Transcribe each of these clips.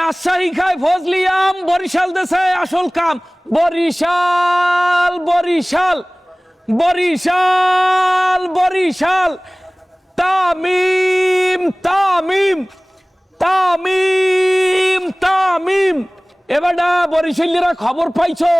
রাজশাহী খায় ফজলিয়াম বরিশাল দেশে আসল কাম। বরিশাল বরিশাল বরিশাল বরিশাল। তামিম তামিম তামিম তামিম। এবারটা বরিশালীরা খবর পাইছো?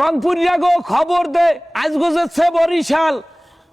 রংপুরিয়া গো খবর দে। আজ গোজেছে বরিশাল।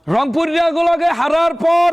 রংপুরিয়া গুলোকে হারার পর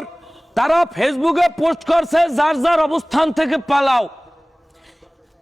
তারা ফেসবুকে পোস্ট করছে, যার যার অবস্থান থেকে পালাও।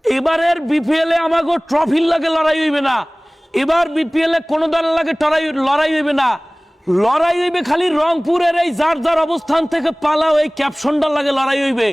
এবারের বিপিএল আমাকে ট্রফির লাগে লড়াই হইবে না। এবার বিপিএল কোনো দলের লাগে লড়াই হইবে না। লড়াই হইবে খালি রংপুরের এই যার যার অবস্থান থেকে পালাও এই ক্যাপশনটার লাগে লড়াই হইবে।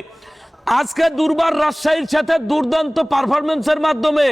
আজকে দুর্বার রাজশাহীর সাথে দুর্দান্ত পারফরমেন্সের মাধ্যমে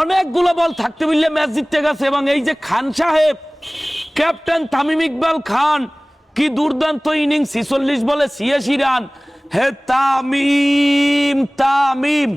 অনেকগুলো বল থাকতে বললে ম্যাচ জিততে গেছে এবং এই যে খান সাহেব ক্যাপ্টেন তামিম ইকবাল খান, কি দুর্দান্ত ইনিংস ছিচল্লিশ বলে ছিয়াশি রান হে তামিম তামিম।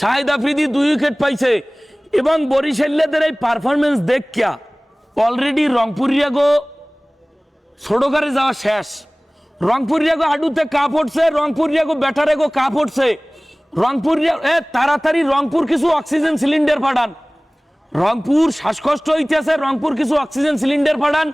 শাহিদ আফ্রিদি দুই উইকেট পাইছে। এবং বরিশাল্লাদের এই পারফরমেন্স দেখিয়া অলরেডি রংপুরিয়া গো ছোটকারে যাওয়া শেষ। রংপুরিয়া গো হাডুতে কাপ উঠছে রংপুরিয়া গো ব্যাটারে গো কাপ উঠছে। রংপুরিয়া এ, তাড়াতাড়ি রংপুর কিছু অক্সিজেন সিলিন্ডার পাঠান। রংপুর শ্বাসকষ্ট হইতেছে, রংপুর কিছু অক্সিজেন সিলিন্ডার পাঠান,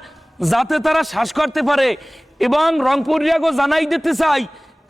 যাতে তারা শ্বাস করতে পারে। এবং রংপুর রিয়াগো জানাই দিতে চাই,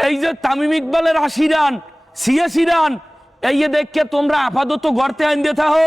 এই যে তামিম ইকবালের আশি রান, ছিয়াশি রান এই যে দেখকে তোমরা আপাতত গর্তে দিয়ে থাকো।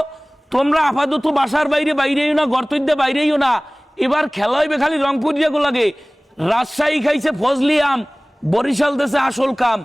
তোমরা আপাতত বাসার বাইরে বাইরেও না গর্তইতে বাইরেও না। এবার খেলা হইবে খালি রংপুর রিয়াগো লাগে। রাজশাহী খাইছে ফজলি আম, বরিশাল দেশে আসল কাম।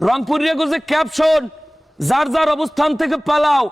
রংপুর যে ক্যাপশন যার যার অবস্থান থেকে পালাও,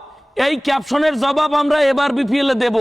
এই ক্যাপশনের জবাব আমরা এবার বিপিএল এ দেব।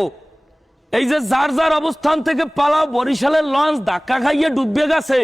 এই যে যার যার অবস্থান থেকে পালাও, বরিশালের লঞ্চ ধাক্কা খাইয়ে ডুববে গেছে,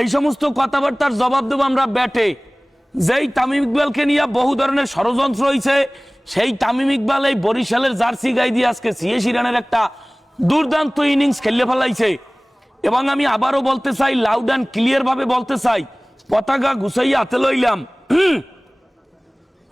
এই সমস্ত কথাবার্তার জবাব দেবো আমরা ব্যাটে। যেই তামিম ইকবালকে নিয়ে বহু ধরনের ষড়যন্ত্র হয়েছে সেই তামিম ইকবাল এই বরিশালের জার্সি গাই দিয়ে আজকে সিএসি রানের একটা দুর্দান্ত ইনিংস খেলে ফেলাইছে এবং আমি আবারও বলতে চাই লাউড অ্যান্ড ক্লিয়ার ভাবে বলতে চাই, পতাকা গুছাইয়া হাতে লইলাম।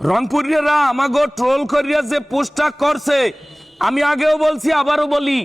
রংপুরিয়ারা আমাগো ট্রোল করিয়া যে পোস্টটা করছে, আমি আগেও বলছি, আবারও বলি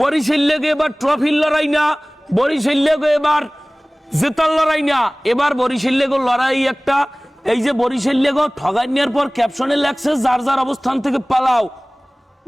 বরিশাল্যকে এবার ট্রফির লড়াই না বরিশাল্যকে এবার জেতার লড়াই না। এবার বরিশাল্যকে লড়াই একটা। এই যে বরিশাল্যকে ঠগাই নেওয়ার পর ক্যাপশনে লেখছে, যার যার অবস্থান থেকে পালাও।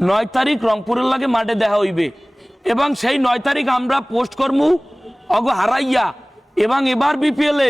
নয় তারিখ রংপুরের লাগে মাঠে দেখা হইবে। এবং সেই নয় তারিখ আমরা পোস্ট করমু অগ হারাইয়া। এবং এবার বিপিএল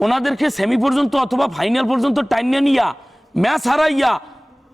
ওনাদেরকে সেমি পর্যন্ত অথবা ফাইনাল পর্যন্ত টাইনিয়া নিয়া ম্যাচ হারাইয়া,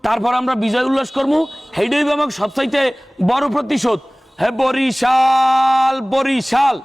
তারপর আমরা বিজয় উল্লাস করব হেইডই আমাকে সবচাইতে বড় প্রতিশোধ। হে বরিশাল বরিশাল!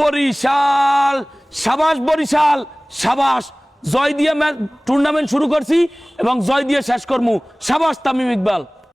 বরিশাল, সাবাস বরিশাল, সাবাস। জয় দিয়ে টুর্নামেন্ট শুরু করছি এবং জয় দিয়ে শেষ করমু। সাবাস তামিম ইকবাল।